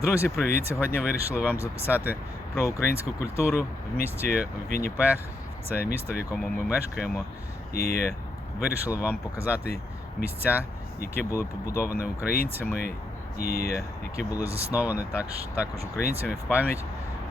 Друзі, привіт! Сьогодні вирішили вам записати про українську культуру в місті Вінніпег. Це місто, в якому ми мешкаємо, і вирішили вам показати місця, які були побудовані українцями і які були засновані також, українцями в пам'ять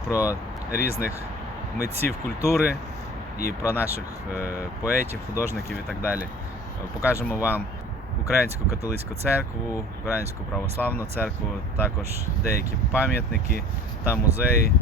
про різних митців культури і про наших е, поетів, художників і так далі. Покажемо вам Українську католицьку церкву, Українську православну церкву, також деякі пам'ятники та музеї.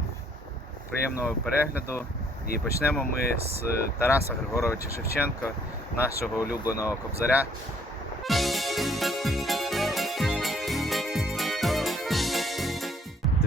Приємного перегляду. І почнемо ми з Тараса Григоровича Шевченка, нашого улюбленого кобзаря. –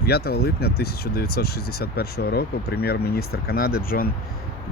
9 липня 1961 року прем'єр-міністр Канади Джон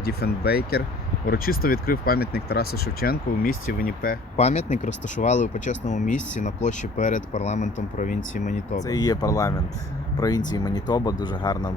Діфенбейкер урочисто відкрив пам'ятник Тарасу Шевченку у місті Веніпе. Пам'ятник розташували у почесному місці на площі перед парламентом провінції Манітоба. Це і є парламент провінції Манітоба, дуже гарна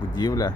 будівля,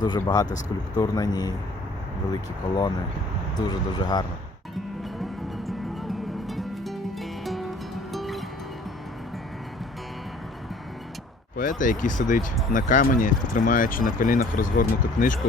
дуже багато скульптур на ній, великі колони. Дуже дуже гарно. Поета, який сидить на камені, тримаючи на колінах розгорнуту книжку,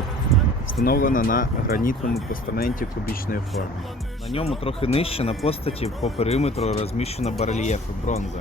встановлена на гранітному постаменті кубічної форми. На ньому трохи нижче на постаті по периметру розміщено барельєфи бронза,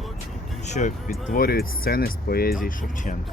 що відтворюють сцени з поезії Шевченка.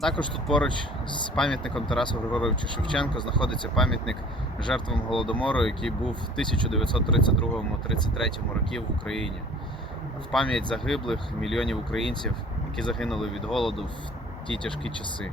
Також тут поруч з пам'ятником Тарасу Григоровичу Шевченко знаходиться пам'ятник жертвам голодомору, який був в 1932-33 років в Україні. В пам'ять загиблих мільйонів українців, які загинули від голоду в ті тяжкі часи.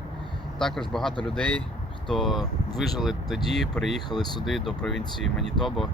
Також багато людей, хто вижили тоді, переїхали сюди до провінції Манітобо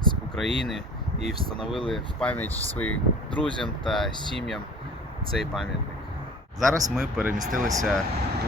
з України і встановили в пам'ять своїм друзям та сім'ям цей пам'ятник. Зараз ми перемістилися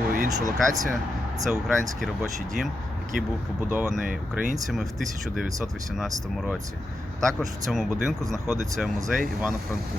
у іншу локацію. Це український робочий дім, який був побудований українцями в 1918 році. Також в цьому будинку знаходиться музей Івану Франку.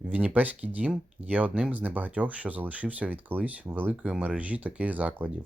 Вінніпеський дім є одним з небагатьох, що залишився від колись великої мережі таких закладів,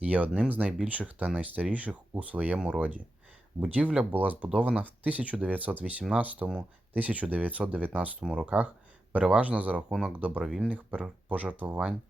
і є одним з найбільших та найстаріших у своєму роді. Будівля була збудована в 1918-1919 роках переважно за рахунок добровільних пожертвувань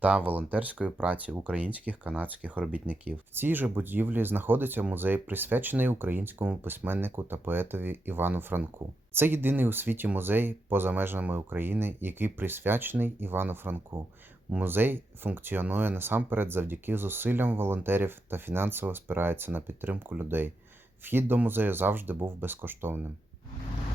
та волонтерської праці українських канадських робітників. В цій же будівлі знаходиться музей, присвячений українському письменнику та поетові Івану Франку. Це єдиний у світі музей поза межами України, який присвячений Івану Франку. Музей функціонує насамперед завдяки зусиллям волонтерів та фінансово спирається на підтримку людей. Вхід до музею завжди був безкоштовним.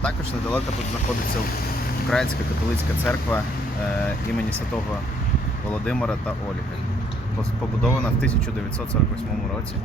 Також недалеко тут знаходиться Українська католицька церква е, імені Святого Володимира та Ольги, побудована в 1948 році.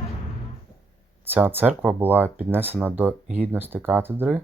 Ця церква була піднесена до гідності катедри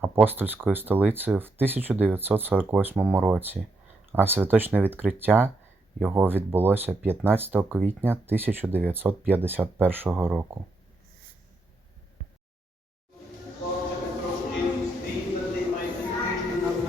апостольською столицею в 1948 році, а святочне відкриття його відбулося 15 квітня 1951 року.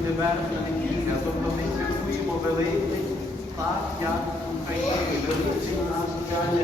Невернення, тобто ми святкуємо Великдень, так як в Україні Великдень у нас звичайно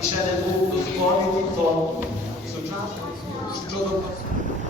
і ще не був сповіді, то сучасно щодо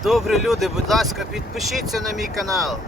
Добрі люди, будь ласка, підпишіться на мій канал.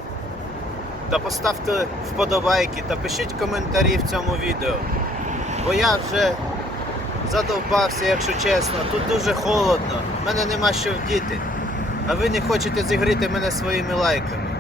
Та поставте вподобайки та пишіть коментарі в цьому відео. Бо я вже задовбався, якщо чесно. Тут дуже холодно, в мене нема що вдіти. А ви не хочете зігріти мене своїми лайками.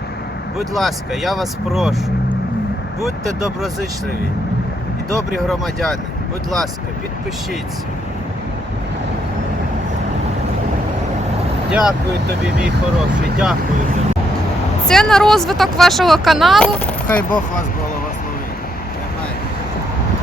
Будь ласка, я вас прошу. Будьте доброзичливі і добрі громадяни. Будь ласка, підпишіться. Дякую тобі, мій хороший, дякую тобі. Це на розвиток вашого каналу. Хай Бог вас благословить.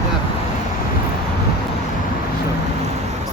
Дякую.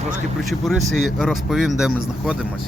Трошки причепурився і розповім, де ми знаходимося.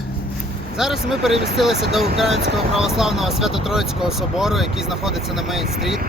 Зараз ми перемістилися до Українського православного Свято-Троїцького собору, який знаходиться на Мейн-стріт,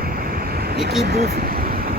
який був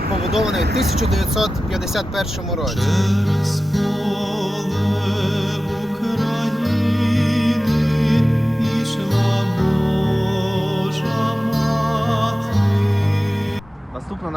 побудований у 1951 році.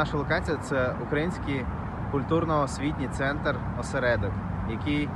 Наша локація це Український культурно-освітній центр осередок, який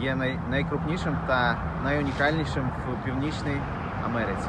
є най- найкрупнішим та найунікальнішим в Північній Америці.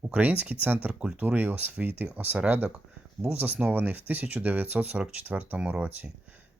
Український центр культури і освіти осередок був заснований в 1944 році,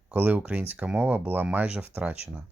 коли українська мова була майже втрачена.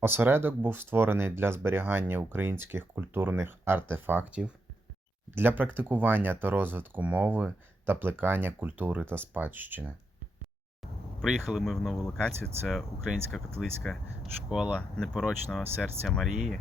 Осередок був створений для зберігання українських культурних артефактів, для практикування та розвитку мови та плекання культури та спадщини. Приїхали ми в нову локацію. Це Українська католицька школа непорочного серця Марії.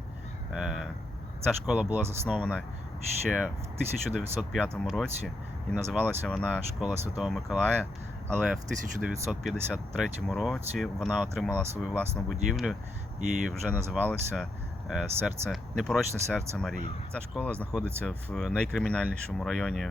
Е, Ця школа була заснована ще в 1905 році і називалася вона Школа Святого Миколая. Але в 1953 році вона отримала свою власну будівлю і вже називалася е, серце непорочне серце Марії. Ця школа знаходиться в найкримінальнішому районі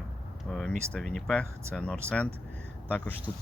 міста Вінніпех, це Норсенд. Також тут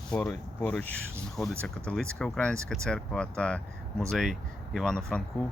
поруч, знаходиться католицька українська церква та музей Івану Франку.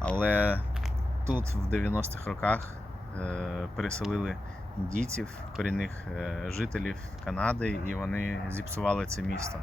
Але тут в 90-х роках е, переселили індійців, корінних е, жителів Канади, і вони зіпсували це місто.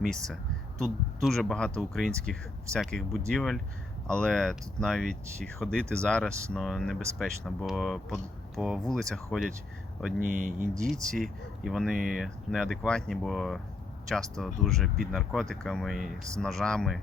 Місце. Тут дуже багато українських всяких будівель, але тут навіть ходити зараз ну, небезпечно, бо по, по вулицях ходять одні індійці, і вони неадекватні, бо часто дуже під наркотиками, з ножами,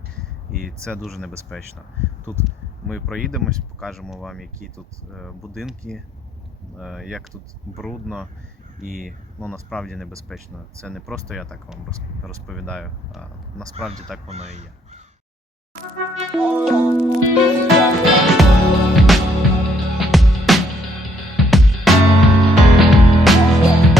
і це дуже небезпечно. Тут ми проїдемось, покажемо вам, які тут е, будинки, е, як тут брудно і ну, насправді небезпечно. Це не просто я так вам роз- розповідаю, а насправді так воно і є.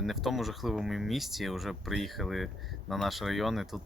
Не в тому жахливому місці, вже приїхали на наш район. І тут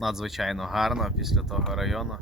надзвичайно гарно після того району.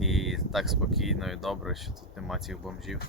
І так спокійно і добре, що тут нема цих бомжів.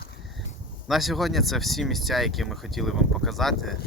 На сьогодні це всі місця, які ми хотіли вам показати.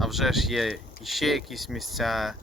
А вже ж є іще якісь місця,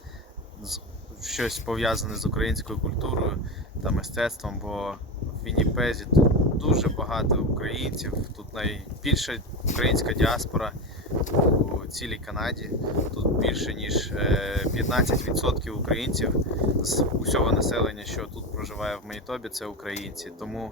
щось пов'язане з українською культурою та мистецтвом, бо в Вінніпезі тут дуже багато українців, тут найбільша українська діаспора у цілій Канаді. Тут більше ніж е, 15% українців з усього населення, що тут проживає в Манітобі, це українці. Тому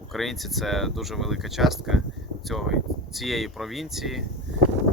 українці це дуже велика частка цього, цієї провінції.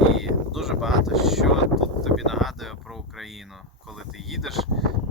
І дуже багато що тут тобі нагадує про Україну, коли ти їдеш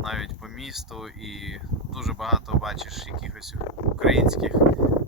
навіть по місту і дуже багато бачиш якихось українських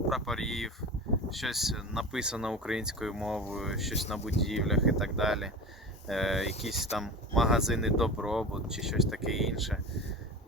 прапорів, щось написано українською мовою, щось на будівлях і так далі. Е, якісь там магазини добробут чи щось таке інше.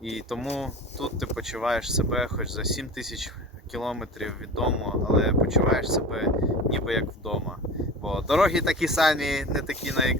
І тому тут ти почуваєш себе хоч за 7 тисяч кілометрів від дому, але почуваєш себе ніби як вдома. Бо дороги такі самі, не такі е,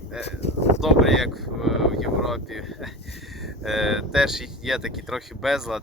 добрі, як в, Європі. Е, Теж є такий трохи безлад.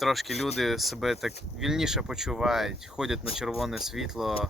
Трошки люди себе так вільніше почувають, ходять на червоне світло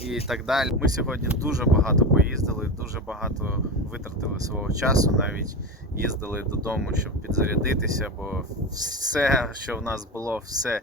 і так далі. Ми сьогодні дуже багато поїздили, дуже багато витратили свого часу, навіть їздили додому, щоб підзарядитися, бо все, що в нас було, все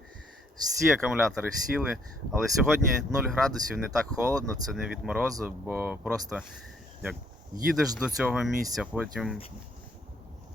всі акумулятори сіли. Але сьогодні 0 градусів не так холодно, це не від морозу, бо просто як їдеш до цього місця, потім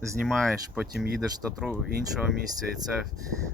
знімаєш, потім їдеш до іншого місця, і це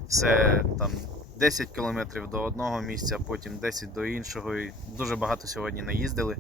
все там 10 кілометрів до одного місця, потім 10 до іншого. І дуже багато сьогодні наїздили.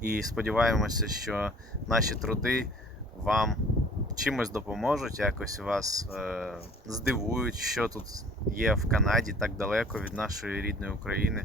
І сподіваємося, що наші труди вам чимось допоможуть, якось вас е, здивують, що тут є в Канаді так далеко від нашої рідної України,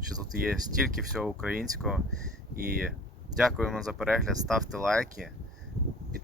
що тут є стільки всього українського. І дякуємо за перегляд, ставте лайки,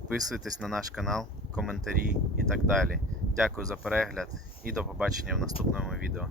підписуйтесь на наш канал, коментарі і так далі. Дякую за перегляд і до побачення в наступному відео.